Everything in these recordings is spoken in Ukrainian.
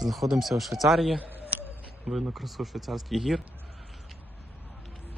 Знаходимося у Швейцарії. Видно красу швейцарських гір.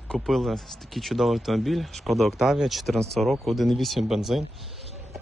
Купили такий чудовий автомобіль, шкода Октавія 14 року, 1,8 бензин.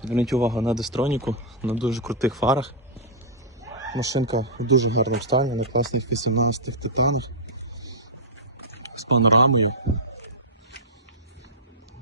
Зверніть увагу на дистроніку, на дуже крутих фарах. Машинка в дуже гарному стані, на класних 18 титанах. З панорамою.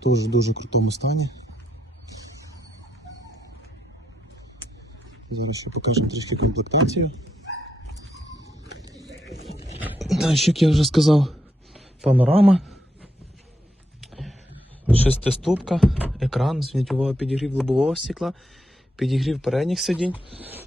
Дуже-дуже крутому стані. Зараз ще покажемо трішки комплектацію. Далі, як я вже сказав, панорама. Шестиступка, екран, зверніть увагу, підігрів лобового стекла, підігрів передніх сидінь.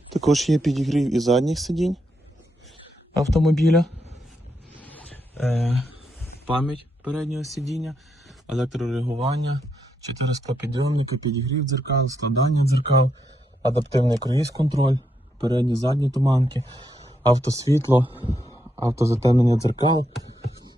Також є підігрів і задніх сидінь автомобіля. Е, пам'ять переднього сидіння, електрорегулювання, 4 склопідйомники, підігрів дзеркал, складання дзеркал, адаптивний круїз-контроль, передні задні туманки, автосвітло, автозатемнення дзеркал,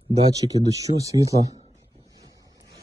датчики дощу, світла,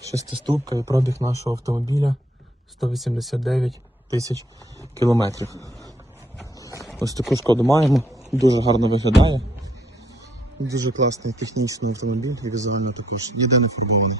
шестиступка і пробіг нашого автомобіля 189 тисяч кілометрів. Ось таку шкоду маємо, дуже гарно виглядає. Дуже класний технічний автомобіль і візуально також. Ніде не фарбований.